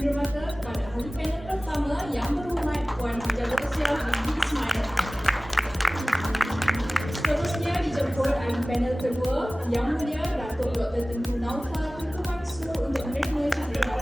ahli panel pertama yang berhormat Puan Hajar Rosia binti Ismail. Seterusnya dijemput ahli panel kedua Yang Mulia Datuk Dr. Tengku Naufal Tunku Mansur untuk menerima cerita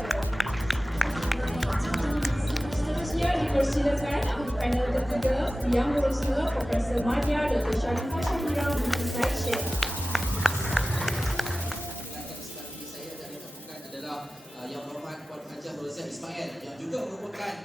Seterusnya dipersilakan ahli panel ketiga Yang berusaha Profesor Madya Dr. Sharifah Syahira binti Said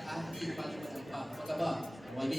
ahli parlimen Apa Apa khabar? YB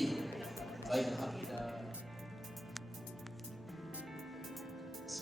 Baik,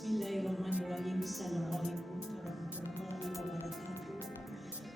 Bismillahirrahmanirrahim. Assalamualaikum warahmatullahi wabarakatuh.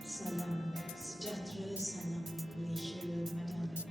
Salam sejahtera, salam Malaysia Madani.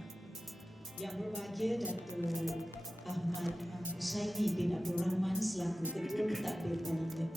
Yang berbahagia Datuk Ahmad Husaini bin Abdul Rahman selaku Ketua Pentadbir Parlimen.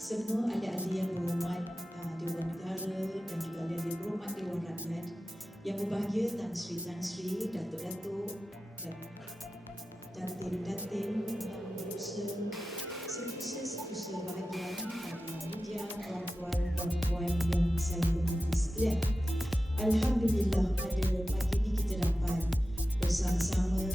Semua ahli-ahli yang berhormat Dewan Negara dan juga yang berhormat Dewan Rakyat yang berbahagia Tan Sri Tan Sri, Datuk-Datuk dan datin-datin yang berusaha sekusa-sekusa bahagian para media puan-puan yang saya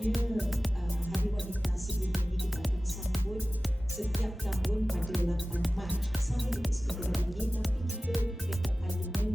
sebenarnya uh, Hari Wanita sendiri ini kita akan sambut setiap tahun pada 8 Mac. Sama seperti sekitar ini tapi kita dekat parlimen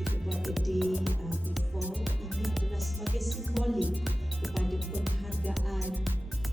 kita buat a day uh, before ini adalah sebagai simbolik kepada penghargaan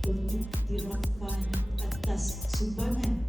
pengiktirafan atas sumbangan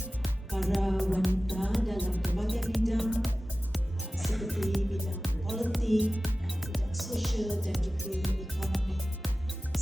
para wanita dalam berbagai bidang uh, seperti bidang politik, uh, bidang sosial dan juga ekonomi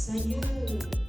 Senhor.